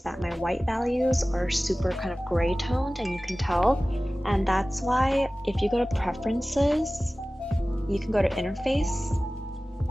that my white values are super kind of gray toned and you can tell. And that's why if you go to preferences, you can go to interface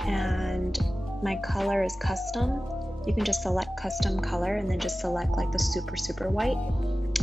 and my color is custom. You can just select custom color and then just select like the super, super white.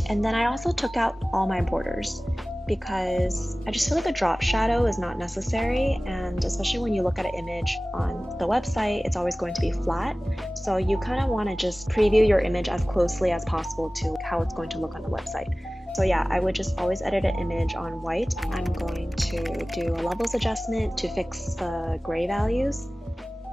And then I also took out all my borders because I just feel like a drop shadow is not necessary. And especially when you look at an image on the website, it's always going to be flat. So you kind of want to just preview your image as closely as possible to how it's going to look on the website. So yeah, I would just always edit an image on white. I'm going to do a levels adjustment to fix the gray values.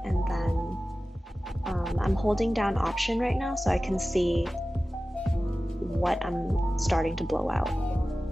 And then um, I'm holding down option right now so I can see what I'm starting to blow out.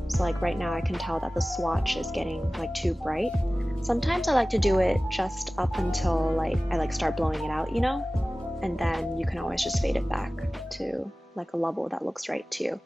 So like right now I can tell that the swatch is getting like too bright. Sometimes I like to do it just up until like I like start blowing it out, you know? And then you can always just fade it back to like a level that looks right to you.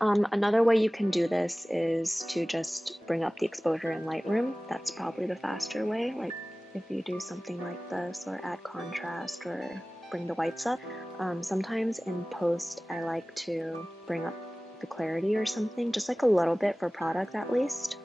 Um, another way you can do this is to just bring up the exposure in Lightroom. That's probably the faster way. Like if you do something like this or add contrast or bring the whites up. Um, sometimes in post, I like to bring up the clarity or something, just like a little bit for product at least.